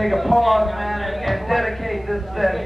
take a pause, man, and, dedicate this set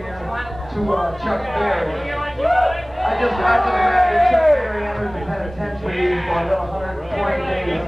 to uh, Chuck Berry. I just I just read that Chuck Berry entered the penitentiary for a little 120 days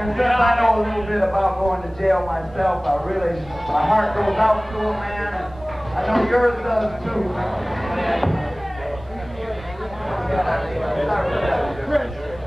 And since I know a little bit about going to jail myself, I really, my heart goes out to him, man, and I know yours does too.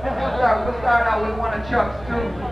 We'll start, we'll start out with one of Chuck's tunes.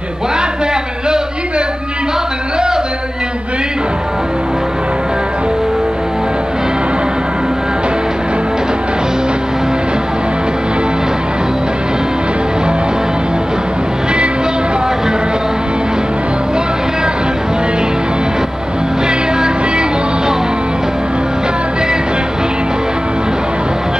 Big I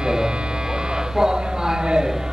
Crawling in my head.